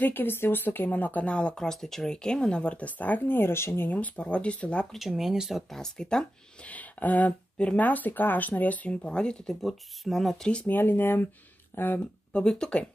Sveiki visi užsukę į mano kanalą Cross Stitch Reikiai, mano vardas Agnė ir aš šiandien jums parodysiu lapkričio mėnesio ataskaitą. E, Pirmiausiai, ką aš norėsiu jums parodyti, tai būtų mano trys mėlynė e, pabaigtukai.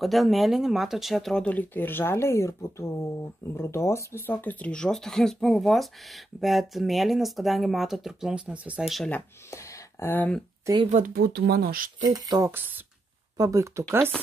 Kodėl mėlyni, mato, čia atrodo lyg tai ir žalia, ir būtų rudos visokios, ryžos tokios spalvos, bet mėlynas, kadangi matot ir plunksnas visai šalia. Um, tai vad būtų mano štai toks pabaigtukas.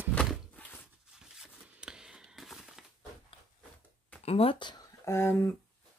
Vat, um,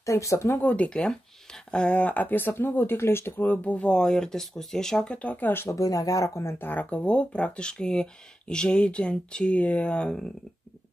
taip, sapnų gaudiklė. Uh, apie sapnų gaudiklę iš tikrųjų buvo ir diskusija šiokia tokia, aš labai negerą komentarą gavau, praktiškai žaidžiantį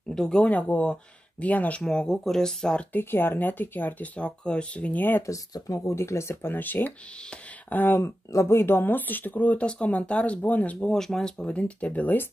daugiau negu vieną žmogų, kuris ar tiki, ar netiki, ar tiesiog suvinėja tas sapnų gaudiklės ir panašiai. Um, labai įdomus iš tikrųjų tas komentaras buvo, nes buvo žmonės pavadinti debilais.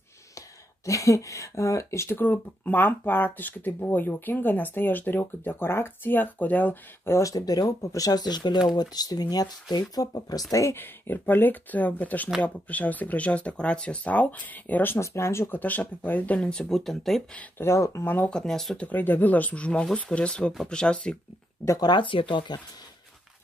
Tai uh, iš tikrųjų man praktiškai tai buvo juokinga, nes tai aš dariau kaip dekoraciją. Kodėl, kodėl aš taip dariau? Paprasčiausiai aš galėjau vat, išsivinėti taip va, paprastai ir palikti, bet aš norėjau paprasčiausiai gražios dekoracijos savo ir aš nusprendžiau, kad aš apipavydalinsiu būtent taip. Todėl manau, kad nesu tikrai debilas žmogus, kuris va, paprasčiausiai dekoraciją tokią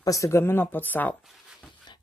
pasigamino pats savo.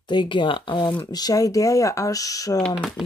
Taigi, šią idėją aš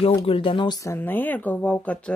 jau gildenau senai ir galvau, kad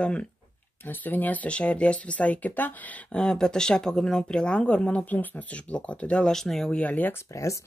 suvinėsiu šią ir dėsiu visai kitą, bet aš ją pagaminau prie lango ir mano plunksnos išbluko, todėl aš nuėjau į AliExpress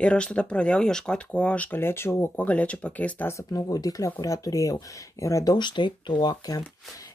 ir aš tada pradėjau ieškoti, kuo aš galėčiau, kuo galėčiau pakeisti tą sapnų gaudiklę, kurią turėjau. Ir radau štai tokią.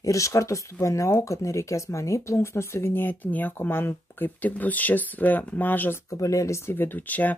Ir iš karto subaniau, kad nereikės man nei plunksnų suvinėti, nieko, man kaip tik bus šis e, mažas gabalėlis į vidų čia,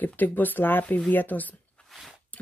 kaip tik bus lapiai vietos.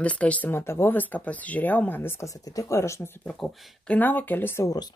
Viską išsimatavau, viską pasižiūrėjau, man viskas atitiko ir aš nusipirkau. Kainavo kelis eurus.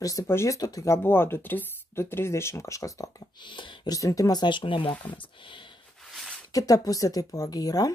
Prisipažįstu, tai gal buvo 2,30 kažkas tokio. Ir siuntimas, aišku, nemokamas. Kita pusė taipogi yra.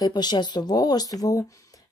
Kaip aš ją suvau, aš suvau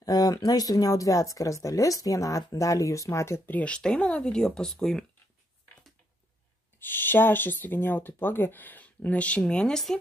Na, išsiuviniau dvi atskiras dalis. Vieną dalį jūs matėt prieš tai mano video, paskui šią aš išsiuvinėjau taipogi šį mėnesį,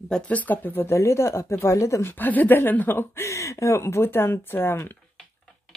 bet viską apivalydalinau būtent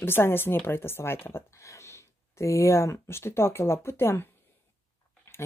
visai neseniai praeitą savaitę. Bet. Tai štai tokia laputė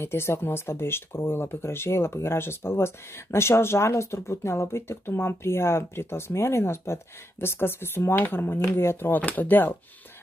Tiesiog nuostabiai, iš tikrųjų labai gražiai, labai gražios spalvos. Na, šios žalios turbūt nelabai tiktų man prie, prie tos mėlynos, bet viskas visumoje harmoningai atrodo. Todėl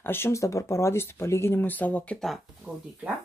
aš jums dabar parodysiu palyginimui savo kitą gaudyklę.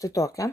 Štai tokia,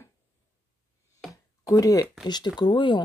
kuri iš tikrųjų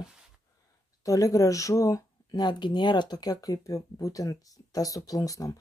toli gražu netgi nėra tokia kaip būtent ta su plunksnom.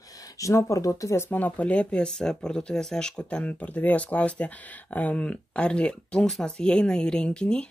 Žinau, parduotuvės mano palėpės, parduotuvės, aišku, ten pardavėjos klausė, ar plunksnos įeina į rinkinį.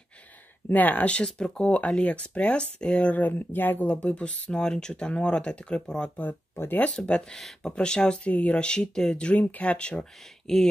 Ne, aš jas pirkau AliExpress ir jeigu labai bus norinčių ten nuorodą, tikrai parod, padėsiu, bet paprasčiausiai įrašyti Dreamcatcher į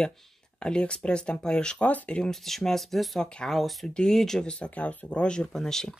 AliExpress ten paieškos ir jums išmes visokiausių dydžių, visokiausių grožių ir panašiai.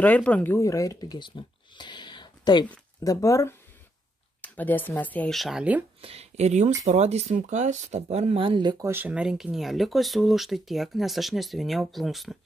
Yra ir brangių, yra ir pigesnių. Taip, dabar padėsime ją į šalį ir jums parodysim, kas dabar man liko šiame rinkinyje. Liko siūlų štai tiek, nes aš nesivinėjau plunksnų.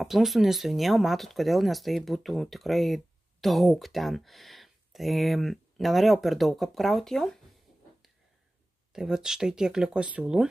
O plunksnų nesivinėjau, matot kodėl, nes tai būtų tikrai daug ten. Tai nenorėjau per daug apkrauti jau. Tai va štai tiek liko siūlų.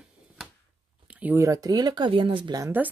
Jų yra 13, vienas blendas,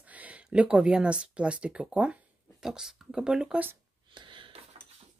liko vienas plastikiuko, toks gabaliukas.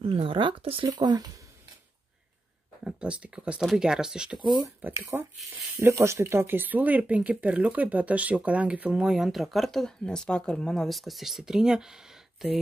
Na, raktas liko. Plastikiukas labai geras iš tikrųjų, patiko. Liko štai tokie siūlai ir penki perliukai, bet aš jau kadangi filmuoju antrą kartą, nes vakar mano viskas išsitrynė, tai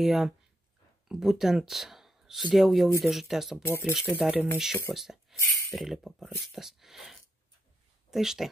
būtent sudėjau jau į dėžutės, o buvo prieš tai dar ir maišiukuose. Prilipo parašytas. Tai štai.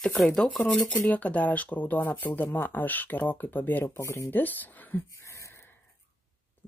Tikrai daug karoliukų lieka, dar aišku raudoną pildama aš gerokai pabėriau po grindis.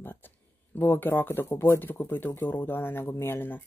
Bet Buvo gerokai daugiau, buvo dvigubai daugiau raudono negu mėlyno.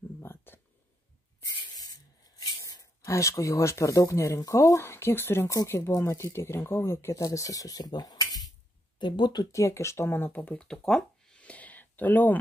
Bet. Aišku, jau aš per daug nerinkau. Kiek surinkau, kiek buvo matyti, tiek rinkau, jau kitą visą susirbiau. Tai būtų tiek iš to mano pabaigtuko. Toliau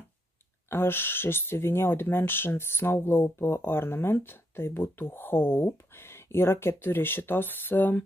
aš išsivinėjau Dimensions Snow Globe Ornament. Tai būtų Hope. Yra keturi šitos um,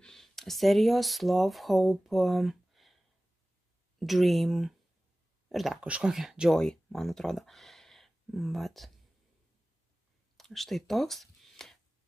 serijos. Love, Hope, um, Dream ir dar kažkokia Joy, man atrodo. Bet Štai toks.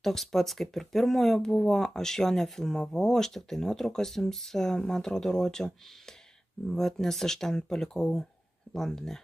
Toks pats kaip ir pirmojo buvo, aš jo nefilmavau, aš tik tai nuotraukas jums, man atrodo, rodžiau, Vat, nes aš ten palikau Londone.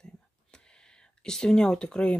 Tai. Išsiunėjau tikrai,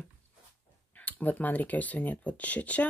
vat man reikėjo siuvinėti vat šį čia,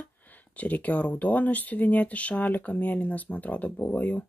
čia reikėjo raudonų siuvinėti šaliką, mėlynas, man atrodo, buvo jau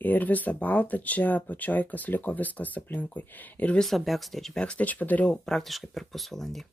ir visą baltą čia pačioj, kas liko viskas aplinkui. Ir visą backstage. Backstage padariau praktiškai per pusvalandį.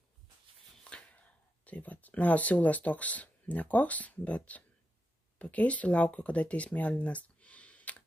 Tai va, na, siūlas toks nekoks, bet pakeisiu, laukiu, kada ateis mėlynas.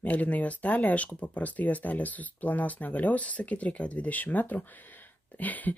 Mėlyna juostelė, aišku, paprastai juostelė su planos negalėjau susakyti, reikėjo 20 metrų. Tai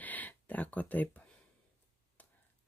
teko taip.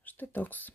Štai toks.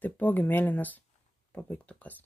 Taipogi mėlynas pabaigtukas.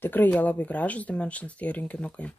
Tikrai jie labai gražus Dimensions tie rinkinukai.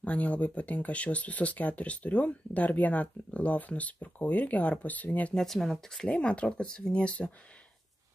Man jie labai patinka, aš juos visus keturis turiu. Dar vieną lov nusipirkau irgi, ar pasiuvinėsiu, neatsimenu tiksliai, man atrodo, kad suvinėsiu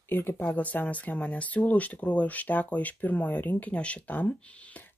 irgi pagal seną schemą, nes siūlų iš tikrųjų užteko iš pirmojo rinkinio šitam.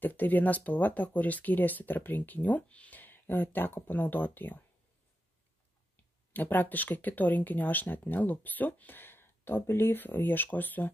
Tik tai viena spalva, ta, kuris skyrėsi tarp rinkinių, e, teko panaudoti jau. Praktiškai kito rinkinio aš net nelupsiu, to believe, ieškosiu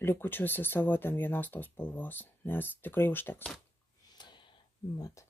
likučiuose savo ten vienos tos spalvos, nes tikrai užteks. Bet.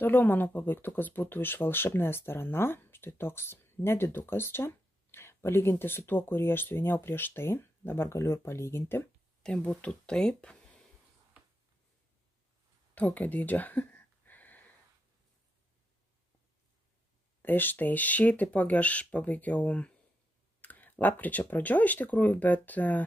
Toliau mano pabaigtukas būtų iš valšabnės tarana, štai toks nedidukas čia, palyginti su tuo, kurį aš siuvinėjau prieš tai, dabar galiu ir palyginti. Tai būtų taip, tokio dydžio. tai štai šį taipogi aš pabaigiau lapkričio pradžioje iš tikrųjų, bet uh,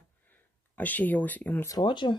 Aš jį jau jums rodžiau.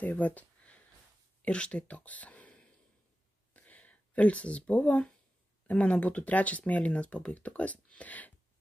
Tai vad. Ir štai toks. Filsis buvo. Tai mano būtų trečias mėlynas pabaigtukas.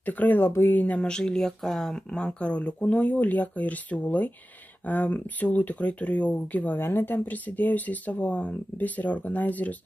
Tikrai labai nemažai lieka man karoliukų nuo jų, lieka ir siūlai. Siūlų tikrai turiu jau gyvą velnę ten prisidėjusi į savo biserio organizerius.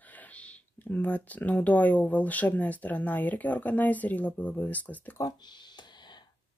Vat, naudojau valšabnę strana irgi organizerį, labai labai viskas tiko.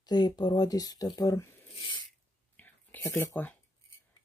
Tai parodysiu dabar kiek liko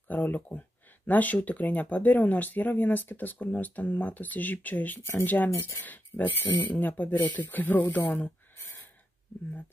karoliukų. Na, aš jų tikrai nepaberiau, nors yra vienas kitas, kur nors ten matosi žypčio ant žemės, bet nepaberiau taip kaip raudonų. Bet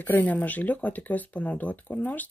tikrai nemažai liko, tikiuosi panaudoti kur nors.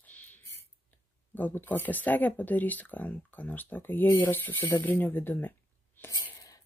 Galbūt kokią segę padarysiu, ką, ką nors tokio. Jie yra su sidabriniu vidumi.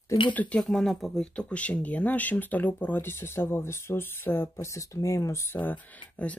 Tai būtų tiek mano pabaigtukų šiandieną. Aš jums toliau parodysiu savo visus e, pasistumėjimus e,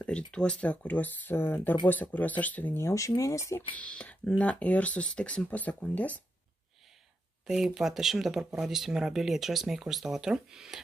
rytuose, kuriuos, e, darbuose, kuriuos aš suvinėjau šį mėnesį. Na ir susitiksim po sekundės. Taip pat aš jums dabar parodysiu Mirabilie Dressmaker's Daughter.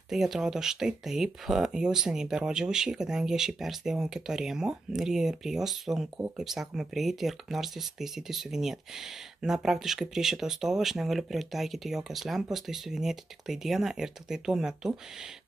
Tai atrodo štai taip. Jau seniai berodžiau šį, kadangi aš jį persidėjau ant kito rėmo ir prie jos sunku, kaip sakoma, prieiti ir kaip nors įsitaisyti suvinėti. Na, praktiškai prie šito stovo aš negaliu pritaikyti jokios lempos, tai suvinėti tik tai dieną ir tik tai tuo metu,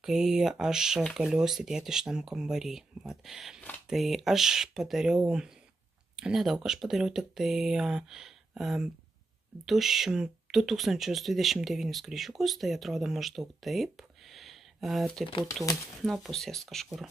kai aš galiu sėdėti šitam kambarį. Vat. Tai aš padariau, nedaug, aš padariau tik tai um, 200 2029 kryžiukus, tai atrodo maždaug taip. Tai būtų nuo pusės kažkur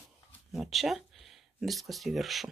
nuo čia, viskas į viršų.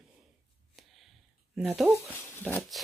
Nedaug, bet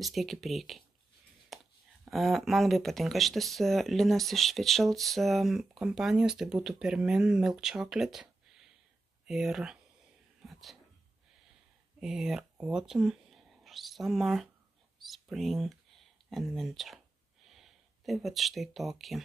vis tiek į priekį. Man labai patinka šitas linas iš Fitchalds kompanijos, tai būtų Permin Milk Chocolate ir, ir Autumn, Summer, Spring and winter. Tai va štai tokį.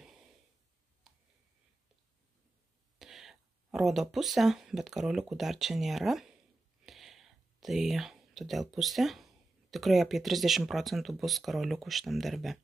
Rodo pusę, bet karoliukų dar čia nėra. Tai todėl pusė. Tikrai apie 30 procentų bus karoliukų šitam darbe.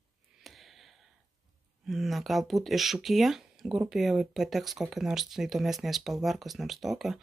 Na, galbūt iššūkyje grupėje pateks kokia nors įdomesnė spalva ar kas nors tokio,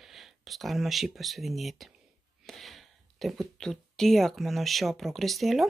bus galima šį pasiuvinėti. Tai būtų tiek mano šio progresėlio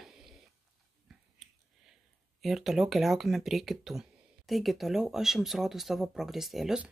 ir toliau keliaukime prie kitų. Taigi toliau aš jums rodau savo progresėlius.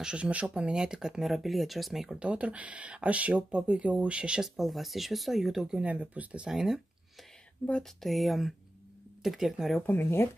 Aš užmiršau paminėti, kad Mirabilie Dressmaker Daughter aš jau pabaigiau šešias spalvas iš viso, jų daugiau nebebus dizaine. Bet tai um, tik tiek norėjau paminėti.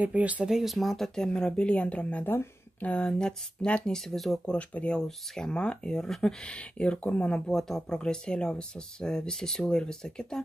Ir prieš save jūs matote Mirabilie Andromeda net, net neįsivaizduoju, kur aš padėjau schemą ir, ir kur mano buvo to progresėlio visos, visi siūlai ir visa kita.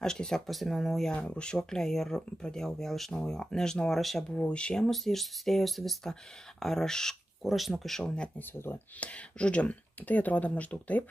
Aš tiesiog pasimėjau naują rušiuoklę ir pradėjau vėl iš naujo. Nežinau, ar aš ją buvau išėmusi ir susidėjusi viską, ar aš kur aš nukišau, net nesivaizduoju. Žodžiu, tai atrodo maždaug taip.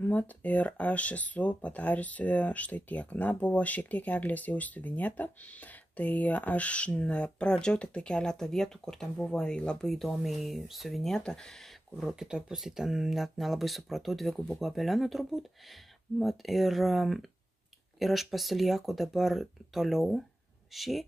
Mat, ir aš esu padariusi štai tiek. Na, buvo šiek tiek eglės jau išsivinėta, tai aš pradžiau tik tai keletą vietų, kur ten buvo labai įdomiai siuvinėta, kur kitoje pusėje ten net nelabai supratau, dvigubų gobelenų turbūt. Mat, ir, ir aš pasilieku dabar toliau šį,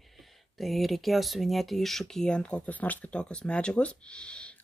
tai reikėjo siuvinėti iššūkį ant kokios nors kitokios medžiagos.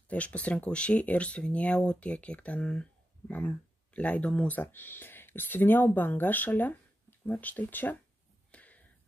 Tai aš pasirinkau šį ir siuvinėjau tiek, kiek ten man leido mūza. Išsivinėjau bangą šalia, va štai čia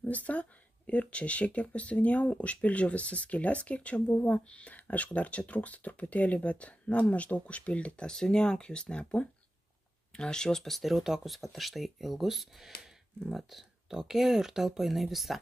visą. Ir čia šiek tiek pasivinėjau, užpildžiau visas skilės, kiek čia buvo. Aišku, dar čia trūksta truputėlį, bet, na, maždaug užpildyta. Siunėjau jų snepų. Aš juos pasidariau tokius, va, štai ilgus. Vat, tokie ir telpa jinai visa.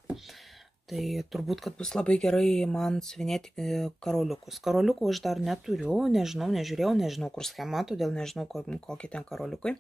Tai turbūt, kad bus labai gerai man svinėti e, karoliukus. Karoliukų aš dar neturiu, nežinau, nežiūrėjau, nežinau, kur schema, todėl nežinau, kokie ten karoliukai.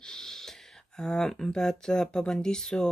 Bet pabandysiu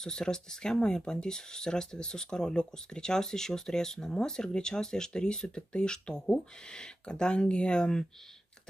susirasti schemą ir bandysiu susirasti visus karoliukus. Greičiausiai iš juos turėsiu namuose ir greičiausiai aš darysiu tik tai iš tohų, kadangi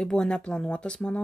Tai buvo neplanuotas mano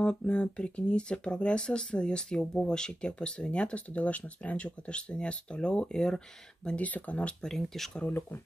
pirkinys ir progresas, jis jau buvo šiek tiek pasivinėtas, todėl aš nusprendžiau, kad aš sivinėsiu toliau ir bandysiu ką nors parinkti iš karoliukų.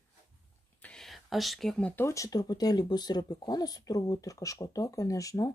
Aš kiek matau, čia truputėlį bus ir apikonusų turbūt ir kažko tokio, nežinau,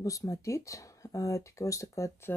bus matyt. Tikiuosi, kad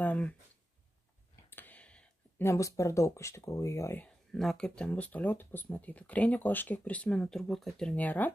nebus per daug iš tikrųjų joj. Na, kaip ten bus toliau, tai bus matyti. Kreiniko aš kiek prisimenu, turbūt, kad ir nėra.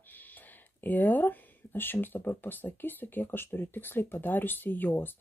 Ir aš jums dabar pasakysiu, kiek aš turiu tiksliai padariusi jos.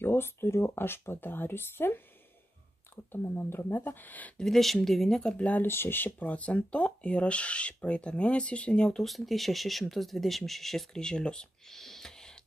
Jos turiu aš padariusi, kur ta mano andromeda, 29,6 procento ir aš praeitą mėnesį išsiunėjau 1626 kryželius.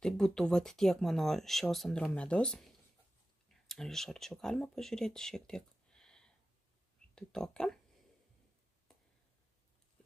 Tai būtų vat tiek mano šios andromedos. Ar iš arčiau galima pažiūrėti šiek tiek. Štai tokia.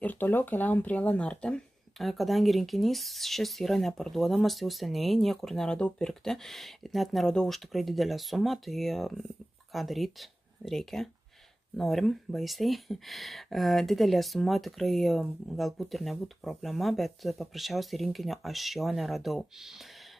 Ir toliau keliavom prie Lanartė kadangi rinkinys šis yra neparduodamas jau seniai, niekur neradau pirkti, net neradau už tikrai didelę sumą, tai ką daryti reikia, norim baisiai. Didelė suma tikrai galbūt ir nebūtų problema, bet paprasčiausiai rinkinio aš jo neradau.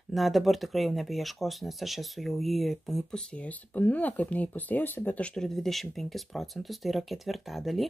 Na, dabar tikrai jau nebeieškosiu, nes aš esu jau jį įpusėjusi. Na, kaip neįpusėjusi, bet aš turiu 25 procentus, tai yra ketvirtadalį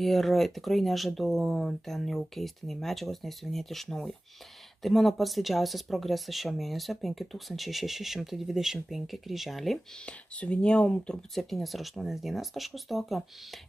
ir tikrai nežadu ten jau keisti nei medžiagos, nei siuvinėti iš naujo. Tai mano pats didžiausias progresas šio mėnesio - 5625 kryželiai. Suvinėjau turbūt 7 ar 8 dienas kažkas tokio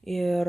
ir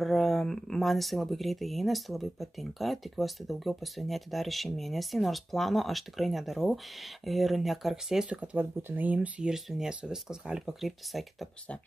man jisai labai greitai einasi, labai patinka. Tikiuosi daugiau pasivinėti dar šį mėnesį, nors plano aš tikrai nedarau ir nekarksėsiu, kad vad būtinai imsiu ir siunėsiu. Viskas gali pakreipti visai kitą pusę.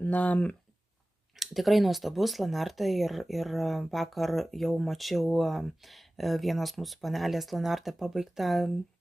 Na, tikrai nuostabus Lanartai ir, ir vakar jau mačiau vienos mūsų panelės Lanartą pabaigtą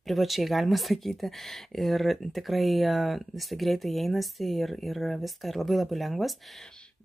privačiai, galima sakyti. Ir tikrai e, jisai greitai einasi ir, ir viską ir labai labai lengvas.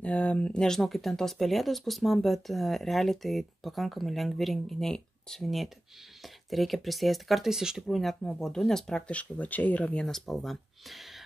E, nežinau, kaip ten tos pelėdos bus man, bet realiai tai pakankamai lengvi renginiai siuvinėti. Tai reikia prisėsti. Kartais iš tikrųjų net nuobodu, nes praktiškai va čia yra viena spalva.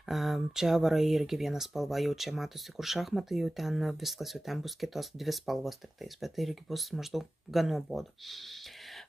Čia varai irgi viena spalva, jau čia matosi, kur šachmatai, jau ten viskas, jau ten bus kitos dvi spalvos tik tais, bet tai irgi bus maždaug gan nuobodu.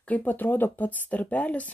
Kaip atrodo pats tarpelis,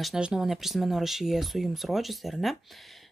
aš nežinau, neprisimenu, ar aš jį esu jums rodžiusi ar ne,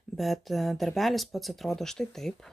bet e, darbelis pats atrodo štai taip.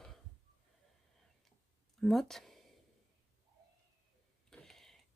Mat.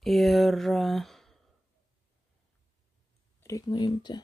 Ir e, reikia nuimti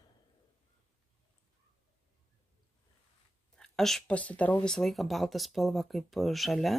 Aš pasidarau visą laiką baltą spalvą kaip žalia,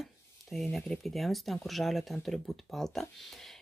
tai nekreipkite dėmesį, ten kur žalia, ten turi būti balta.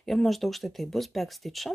Ir maždaug štai tai bus backstitch'o.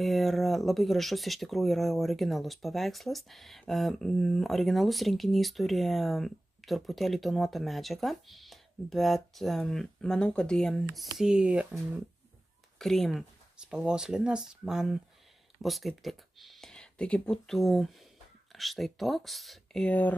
Ir labai gražus iš tikrųjų yra originalus paveikslas. Originalus rinkinys turi truputėlį tonuotą medžiagą, bet manau, kad DMC cream spalvos linas man bus kaip tik. Taigi būtų štai toks ir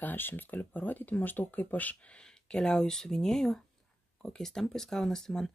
ką aš jums galiu parodyti, maždaug kaip aš keliauju suvinėjų, kokiais tempais gaunasi man.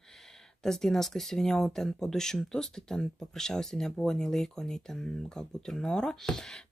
Tas dienas, kai siuvinėjau ten po 200, tai ten paprasčiausiai nebuvo nei laiko, nei ten galbūt ir noro,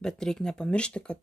bet reikia nepamiršti, kad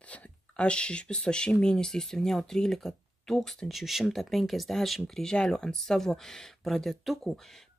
aš iš viso šį mėnesį siuvinėjau 13 1150 kryželių ant savo pradėtukų,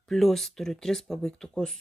plus turiu 3 pabaigtukus.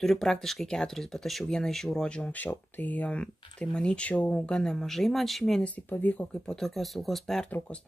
Turiu praktiškai keturis, bet aš jau vieną iš jų rodžiau anksčiau. Tai, um, tai manyčiau, gan nemažai man šį mėnesį pavyko, kaip po tokios ilgos pertraukos.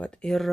Vat, ir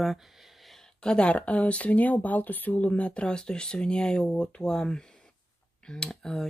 ką dar, siuvinėjau baltų siūlų metras, tai siuvinėjau tuo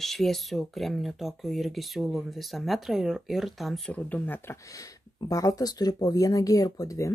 šviesių kreminių tokių irgi siūlų visą metrą ir, ir tamsių rudų metrą. Baltas turi po vieną G ir po dvi.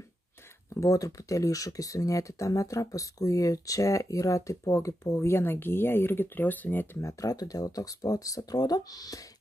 Buvo truputėlį iššūkis siuvinėti tą metrą, paskui čia yra taipogi po vieną giją, irgi turėjau siuvinėti metrą, todėl toks plotas atrodo.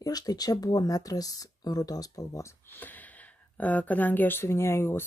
Ir štai čia buvo metras rudos spalvos. Kadangi aš siuvinėjau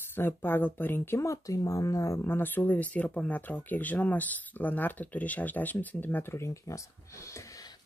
pagal parinkimą, tai man, mano siūlai visi yra po metro, o kiek žinomas, Lanartė turi 60 cm rinkiniuose.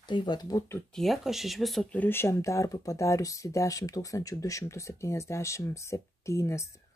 Tai vad būtų tiek, aš iš viso turiu šiam darbui padariusi 10 277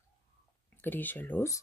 kryželius.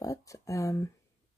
Vat, um,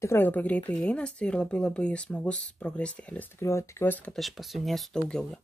tikrai labai greitai einasi ir labai labai smagus progresėlis. Tikriu, tikiuosi, kad aš pasiunėsiu daugiau jo.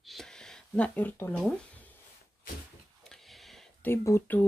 Na ir toliau. Tai būtų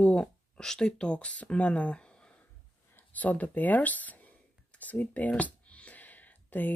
štai toks mano Soda Bears, Sweet Bears. Tai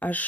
aš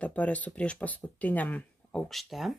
dabar esu prieš paskutiniam aukšte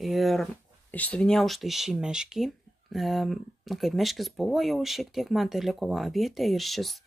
ir išsivinėjau štai šį meškį. Na, kaip meškis buvo jau šiek tiek, man tai liko avietė ir šis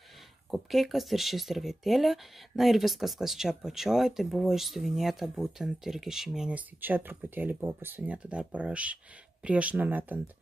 kupkeikas ir šis servetėlė. Na ir viskas, kas čia apačioje, tai buvo išsivinėta būtent irgi šį mėnesį. Čia truputėlį buvo pasivinėta dar praš, prieš numetant.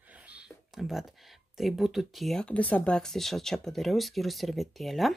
Bet tai būtų tiek. Visą backstitchą čia padariau, skyrus servetėlę.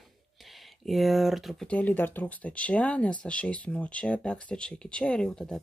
Ir truputėlį dar trūksta čia, nes aš eisiu nuo čia, backstitch iki čia ir jau tada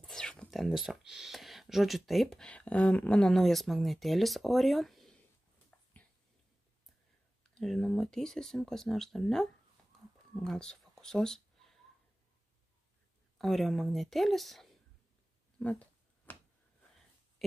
ten visur. Žodžiu taip, mano naujas magnetėlis Oreo. Žinau, matysim, kas nors ar ne. Gal sufokusuos. Oreo magnetėlis. Mat.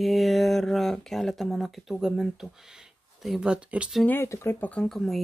Ir keletą mano kitų gamintų Tai vat, ir siunėjau tikrai pakankamai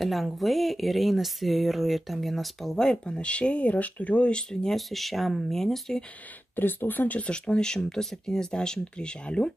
lengvai ir einasi ir, ir tam viena spalva ir panašiai. Ir aš turiu išsiunėjusi šiam mėnesiui 3870 kryželių. E,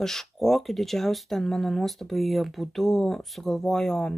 kažkokiu didžiausiu ten mano nuostabai būdu sugalvojo e,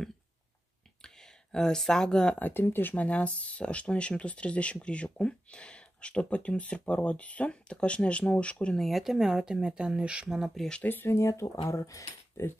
saga atimti iš manęs 830 kryžiukų. Aš to pat jums ir parodysiu. Tik aš nežinau, iš kur jinai atėmė, ar atėmė ten iš mano prieš tai siuvinėtų, ar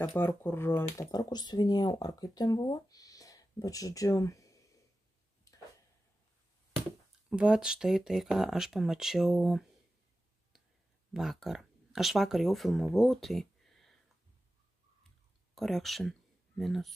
dabar, kur, dabar, kur siuvinėjau, ar kaip ten buvo. Bet, žodžiu, vat štai tai, ką aš pamačiau vakar. Aš vakar jau filmavau, tai correction minus.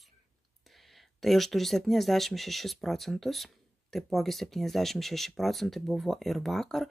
Tai aš turiu 76 procentus, taipogi 76 procentai buvo ir vakar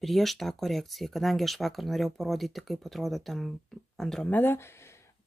prieš tą korekciją. Kadangi aš vakar norėjau parodyti, kaip atrodo tam Andromeda,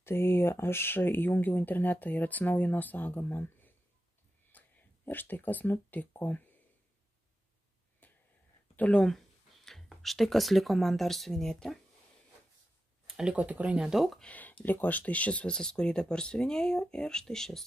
tai aš įjungiau internetą ir atsinaujino sagą man. Ir štai kas nutiko. Toliau, štai kas liko man dar siuvinėti. Liko tikrai nedaug. Liko štai šis visas, kurį dabar siuvinėjau ir štai šis.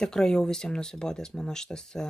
Tikrai jau visiems nusibodęs mano šitas e,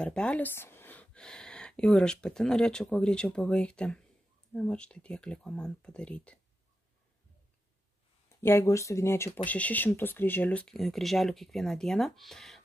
darbelis. Jau ir aš pati norėčiau kuo greičiau pabaigti. Na, va štai tiek liko man padaryti. Jeigu aš suvinėčiau po 600 kryželių kiekvieną dieną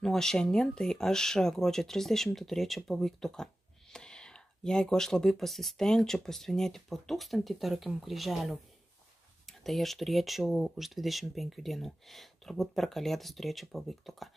nuo šiandien, tai aš gruodžio 30 turėčiau pabaigtuką. Jeigu aš labai pasistengčiau pasivinėti po 1000, tarkim, kryželių, tai aš turėčiau už 25 dienų. Turbūt per kalėdas turėčiau pabaigtuką.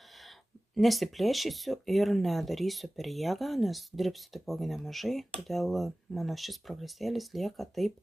Nesiplėšysiu ir nedarysiu per jėgą, nes dirbsiu taipogi nemažai, todėl mano šis progresėlis lieka taip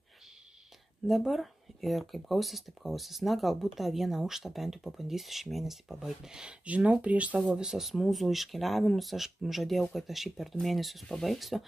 dabar ir kaip gausis, taip gausis. Na, galbūt tą vieną aukštą bent jau pabandysiu šį mėnesį pabaigti. Žinau, prieš savo visos mūzų iškeliavimus aš žadėjau, kad aš jį per du mėnesius pabaigsiu,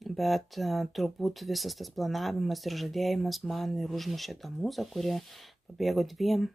bet uh, turbūt visas tas planavimas ir žadėjimas man ir užmušė tą mūzą, kuri pabėgo dviem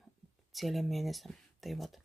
cėlėm mėnesiam. Tai vat.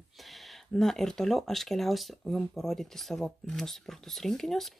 Na ir toliau aš keliausiu jums parodyti savo nusipirktus rinkinius.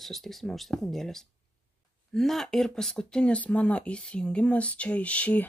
Sustiksime už sekundėlės. Na ir paskutinis mano įsijungimas čia į šį e,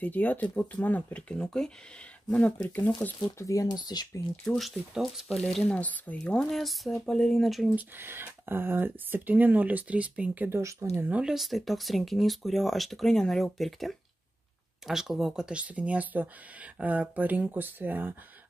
video, tai būtų mano pirkinukai. Mano pirkinukas būtų vienas iš penkių, štai toks, balerinos svajonės, balerina e, Dreams, 7035280, tai toks rinkinys, kurio aš tikrai nenorėjau pirkti. Aš galvau, kad aš siuvinėsiu parinkusi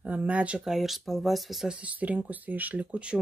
medžiagą ir spalvas visas išsirinkusi iš likučių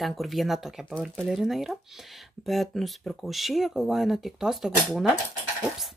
ten, kur viena tokia balerina yra. Bet nusipirkau šį, galvoju, nu tik tos tegu būna. Ups,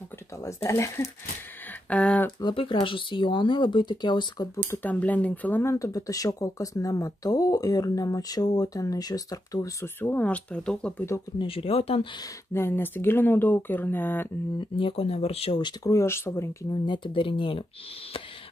nukrito lasdelė. Labai gražus sijonai, labai tikėjausi, kad būtų ten blending filamentų, bet aš jo kol kas nematau ir nemačiau ten iš vis tarptų visų siūlų, nors per daug labai daug ir nežiūrėjau ten, ne, nesigilinau daug ir ne, nieko nevarčiau. Iš tikrųjų, aš savo rinkinių netidarinėjau.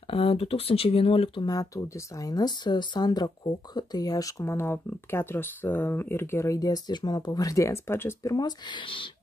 2011 metų dizainas Sandra Cook, tai aišku mano keturios irgi raidės iš mano pavardės pačios pirmos,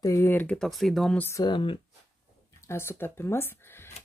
tai irgi toks įdomus sutapimas.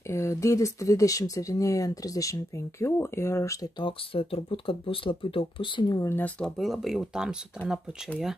E, dydis 27 ant 35 ir štai toks turbūt, kad bus labai daug pusinių, nes labai labai jau tamsu ten apačioje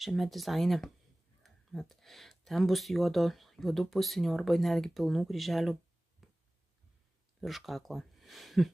šiame dizaine. Bet ten bus juodo, juodų pusinių arba netgi pilnų kryželių virš kaklo.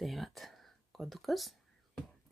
tai vat, kodukas.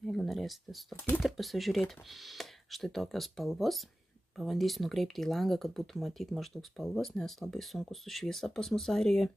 Jeigu norėsite stopyti ir pasižiūrėti, štai tokios spalvos. Pabandysiu nukreipti į langą, kad būtų matyti maždaug spalvas, nes labai sunku su šviesa pas mus Airijoje.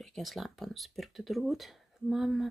Reikės lampą nusipirkti turbūt filmavimą.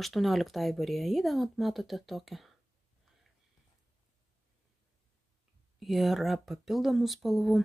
18 aivarėje įdą, matote tokią. Yra papildomų spalvų.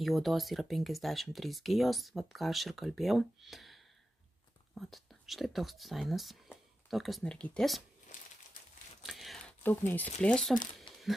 Juodos yra 53 gijos, vat ką aš ir kalbėjau. Vat, štai toks dizainas. Tokios mergytės daug neįsiplėsiu.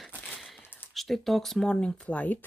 Štai toks Morning Flight,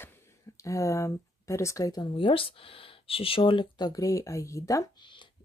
Paris Clayton Wears, 16 Grey Aida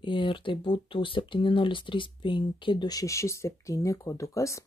ir tai būtų 7035267 kodukas.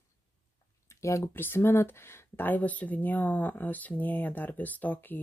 Jeigu prisimenat, Daiva siuvinėjo, siuvinėja dar vis tokį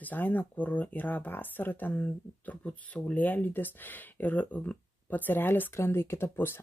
dizainą, kur yra vasara, ten turbūt saulėlydis ir pats realis skrenda į kitą pusę.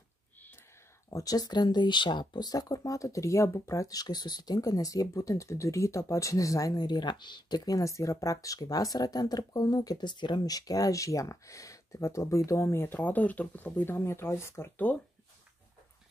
O čia skrenda į šią pusę, kur matot, ir jie abu praktiškai susitinka, nes jie būtent vidury to pačio dizaino ir yra. Tik vienas yra praktiškai vasarą ten tarp kalnų, kitas yra miške žiemą. Tai vad labai įdomiai atrodo ir turbūt labai įdomiai atrodys kartu.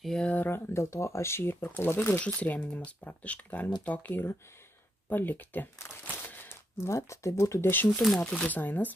Ir dėl to aš jį ir pirkau labai gražus rėminimas, praktiškai galima tokį ir palikti. Vat, tai būtų dešimtų metų dizainas.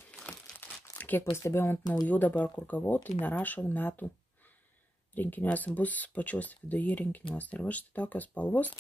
Kiek pastebėjau ant naujų dabar, kur gavau, tai nerašo metų rinkiniuose bus pačios viduje rinkiniuose. Ir va štai tokios spalvos,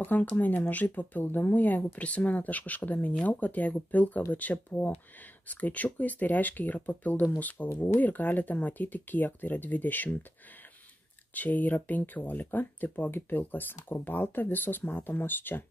pakankamai nemažai papildomų. Jeigu prisimenat, aš kažkada minėjau, kad jeigu pilka va čia po skaičiukais, tai reiškia yra papildomų spalvų ir galite matyti, kiek tai yra 20. Čia yra 15, taipogi pilkas, kur balta, visos matomos čia.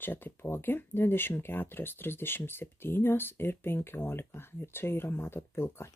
Čia taipogi 24, 37 ir 15. Ir čia yra, matot, pilka.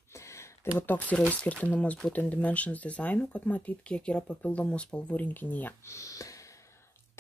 Tai va toks yra išskirtinumas būtent Dimensions dizainų, kad matyt, kiek yra papildomų spalvų rinkinyje.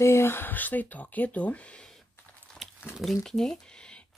Tai štai tokie du rinkiniai.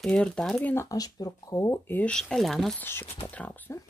Ir dar vieną aš pirkau iš Elenos, aš jūs patrauksiu.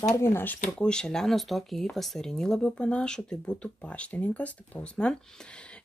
Dar vieną aš pirkau iš Elenos, tokį į vasarinį labiau panašų, tai būtų paštininkas, tai pausmen.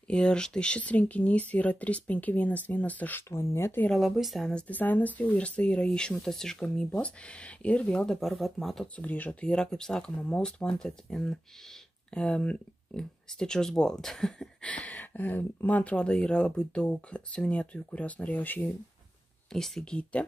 Ir štai šis rinkinys yra 35118, tai yra labai senas dizainas jau ir jisai yra išimtas iš gamybos. Ir vėl dabar, vat, matot, sugrįžo. Tai yra, kaip sakoma, most wanted in um, Stitcher's World. Man atrodo, yra labai daug siuvinėtojų, kurios norėjo šį įsigyti.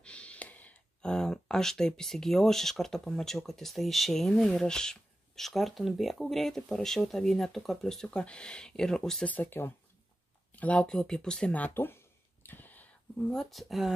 Aš taip įsigijau, aš iš karto pamačiau, kad jisai išeina ir aš iš karto nubėgau greitai, parašiau tą vienetuką pliusiuką ir užsisakiau. Laukiau apie pusę metų. Vat, e,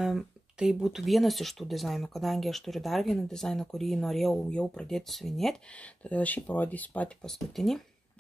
tai būtų vienas iš tų dizainų, kadangi aš turiu dar vieną dizainą, kurį norėjau jau pradėti suvinėti, todėl aš jį parodysiu patį paskutinį.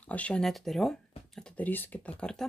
Aš jo netidariau, atidarysiu kitą kartą.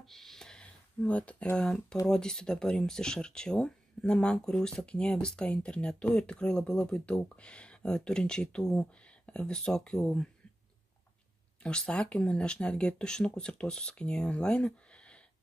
Vat, e, parodysiu dabar jums iš arčiau. Na, man, kurių užsakinėja viską internetu ir tikrai labai labai daug e, turinčiai tų e, visokių užsakymų, nes aš netgi tušinukus ir tuos užsakinėjau online.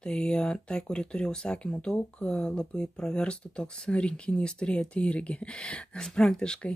Tai tai, kuri turi užsakymų daug, labai praverstų toks rinkinys turėti irgi. Nes praktiškai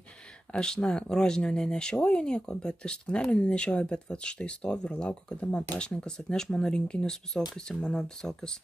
aš, na, rožinio nenešioju nieko, bet iš suknelių nenešioju, bet va štai stoviu ir laukiu, kada man paštininkas atneš mano rinkinius visokius ir mano visokius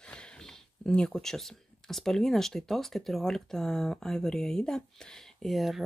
niekučius. Spalvynas štai toks, 14 Ivory Aida. Ir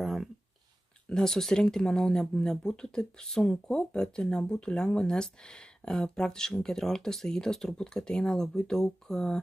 na, susirinkti, manau, ne, nebūtų taip sunku, bet nebūtų lengva, nes e, praktiškai 14 aidos turbūt, kad eina labai daug e,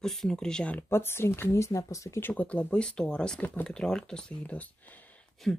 pusinių kryželių. Pats rinkinys nepasakyčiau, kad labai storas, kaip ant 14 eidos. Hm.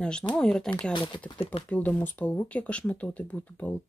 Nežinau, yra ten keletą tik tai papildomų spalvų, kiek aš matau, tai būtų bal...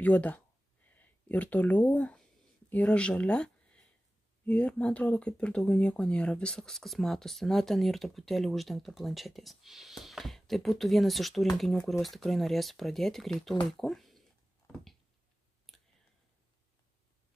juoda. Ir toliau yra žalia. Ir man atrodo, kaip ir daugiau nieko nėra, viskas, kas matosi. Na, ten ir truputėlį uždengta planšetės. Tai būtų vienas iš tų rinkinių, kuriuos tikrai norėsiu pradėti greitų laikų.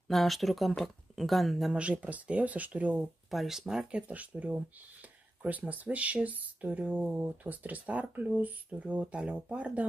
Na, aš turiu kampą gan nemažai prasidėjus. Aš turiu Paris Market, aš turiu Christmas Wishes, turiu tuos tris arklius, turiu tą leopardą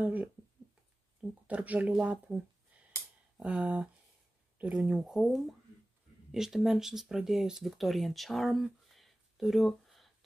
tarp žalių lapų. Uh, turiu New Home iš Dimensions pradėjus, Victorian Charm turiu,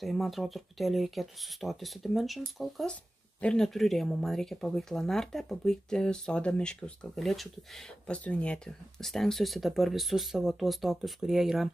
tai man atrodo truputėlį reikėtų sustoti su Dimensions kol kas. Ir neturiu rėmų, man reikia pabaigti lanartę, pabaigti sodą miškius, kad galėčiau pasiūnėti. Stengsiuosi dabar visus savo tuos tokius, kurie yra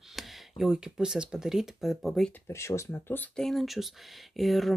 jau iki pusės padaryti, pabaigti per šios metus ateinančius ir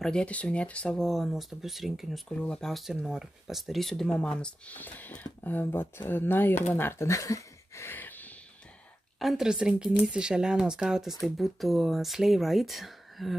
pradėti siūnėti savo nuostabius rinkinius, kurių labiausiai ir noriu. Pasidarysiu dimomanas. Bet, na ir lanartą. Antras rinkinys iš Elenos gautas tai būtų Slay Ride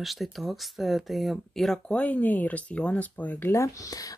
štai toks, tai yra koinė, yra sijonas po egle.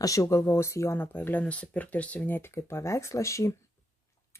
Aš jau galvojau sijoną po egle nusipirkti ir siuvinėti kaip paveikslą šį.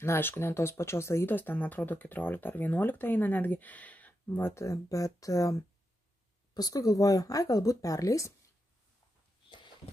Na, aišku, ne tos pačios aidos, ten atrodo 14 ar 11 eina netgi, bet, bet paskui galvoju, ai, galbūt perleis.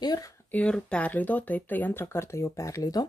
Ir, ir perleido, taip, tai antrą kartą jau perleido.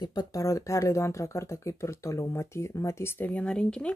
Taip pat perleido antrą kartą, kaip ir toliau maty, matysite vieną rinkinį.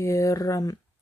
Ir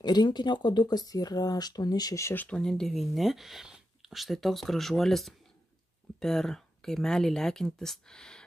Rinkinio kodukas yra 8689. Štai toks gražuolis per kaimelį lekintis.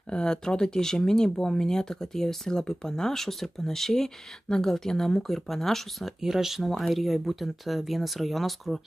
Atrodo, tie žeminiai buvo minėta, kad jie visi labai panašus ir panašiai. Na, gal tie namukai ir panašus. Ir aš žinau, Airijoje būtent vienas rajonas, kur,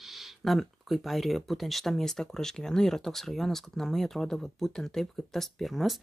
na, kaip Airijoje, būtent šitą miestę, kur aš gyvenu, yra toks rajonas, kad namai atrodo vat, būtent taip, kaip tas pirmas.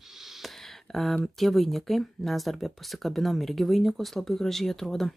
Tie vainikai, mes dar be pasikabinom irgi vainikus, labai gražiai atrodo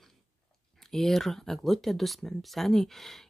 ir eglutė, du seniai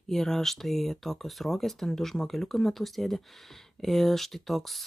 yra štai tokios rogės, ten du žmogeliukai matau sėdė, ir štai toks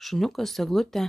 šuniukas, eglutė,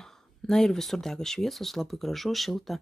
na ir visur dega šviesos, labai gražu, šilta,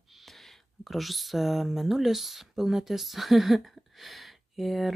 gražus menulis pilnatis. Ir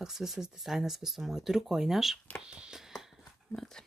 toks visas dizainas visumoje. Turiu koinę aš, bet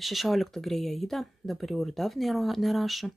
16 grėja įda, dabar jau ir dav nerašo.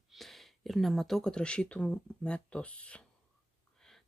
Ir nematau, kad rašytų metus.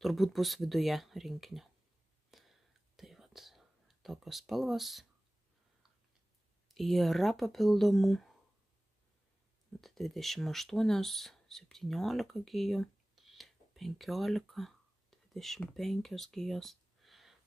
Turbūt bus viduje rinkinio. Tai vat, tokios spalvos. Yra papildomų 28, 17 gyjų, 15, 25 gyjos.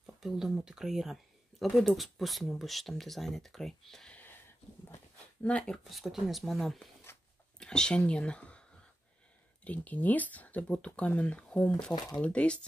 Papildomų tikrai yra. Labai daug pusinių bus šitam dizaine tikrai. Na ir paskutinis mano šiandien rinkinys, tai būtų Coming Home for Holidays.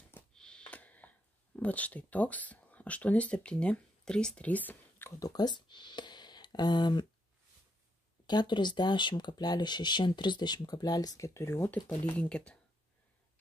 Bet štai toks 8733 kodukas. 40,6 ant 30,4, tai palyginkit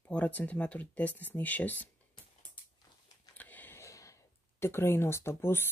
porą centimetrų didesnis nei šis tikrai nuostabus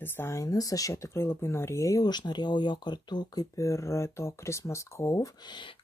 dizainas, aš jo tikrai labai norėjau, aš norėjau jo kartu kaip ir to Christmas Cove,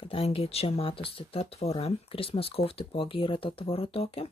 kadangi čia matosi ta tvora, Christmas Cove taipogi yra ta tvora tokia.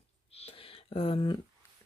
Um,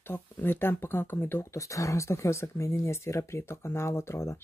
to, ir ten pakankamai daug tos tvoros tokios akmeninės yra prie to kanalo, atrodo.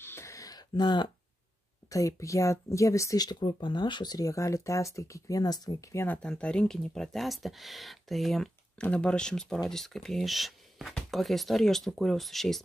Na, taip, jie, jie visi iš tikrųjų panašus ir jie gali tęsti kiekvienas, kiekvieną ten tą rinkinį pratesti. Tai dabar aš jums parodysiu, kaip jie iš kokią istoriją aš sukūriau su šiais.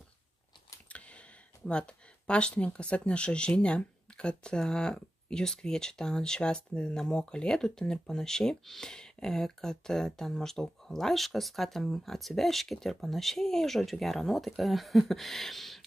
Vat, paštininkas atneša žinę, kad jūs kviečiate švęsti namo kalėdų ten ir panašiai, e, kad ten maždaug laiškas, ką ten atsiveškite ir panašiai, žodžiu, gerą nuotaiką.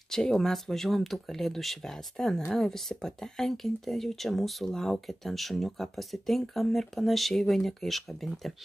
čia jau mes važiuojam tų kalėdų švęsti, na, visi patenkinti, jau čia mūsų laukia, ten šuniuką pasitinkam ir panašiai vainikai iškabinti.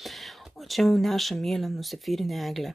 O čia jau neša mėlę nusifyrinę eglę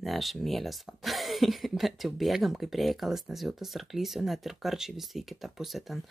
nešimėlės. Bet jau bėgam kaip reikalas, nes jau tas arklys jau net ir karčiai visi į kitą pusę ten.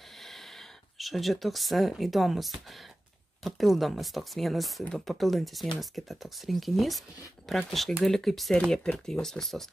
Žodžiu, toks e, įdomus, papildomas toks vienas, papildantis vienas kitą toks rinkinys. Praktiškai gali kaip seriją pirkti juos visus.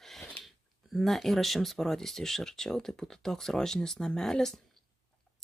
Na ir aš jums parodysiu iš arčiau, tai būtų toks rožinis namelis.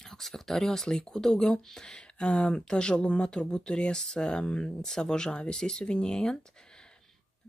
toks Viktorijos laikų daugiau. Ta žaluma turbūt turės savo žavesį siuvinėjant.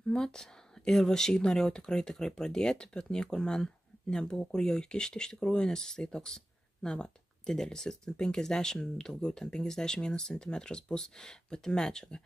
Mat, ir va šį norėjau tikrai, tikrai pradėti, bet niekur man nebuvo kur jo įkišti iš tikrųjų, nes jisai toks, na, va, didelis, jis 50, daugiau, ten 51 cm bus pati medžiaga.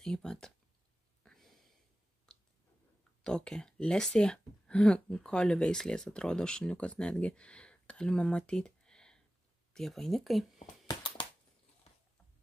Taip pat. Tokia lesė, koli veislės atrodo šuniukas netgi, galima matyti tie vainikai.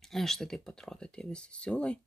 Štai taip atrodo tie visi siūlai.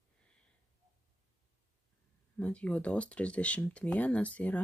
Mat juodos 31 yra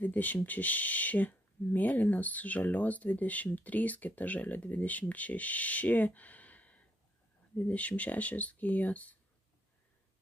26 mėlynas, žalios 23, kita žalia 26, 26 gijos.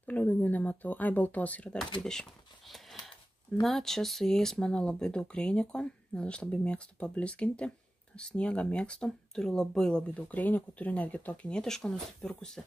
Toliau daugiau nematau. Ai, baltos yra dar 20. Na, čia su jais mano labai daug reiniko, nes aš labai mėgstu pablizginti sniegą mėgstu, turiu labai labai daug reinikų, turiu netgi tokį netišką nusipirkusi,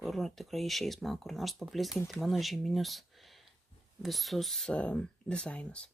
kur tikrai išeis man kur nors pablizginti mano žeminius visus uh, dizainus.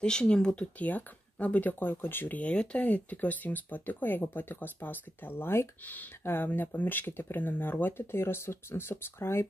Tai šiandien būtų tiek. Labai dėkoju, kad žiūrėjote, tikiuosi jums patiko, jeigu patiko spauskite like, nepamirškite prenumeruoti, tai yra subscribe,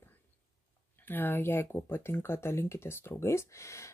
jeigu patinka, dalinkitės draugais.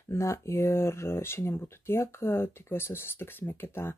Na ir šiandien būtų tiek, tikiuosi susitiksime kitą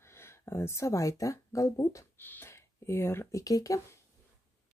savaitę galbūt. Ir iki iki.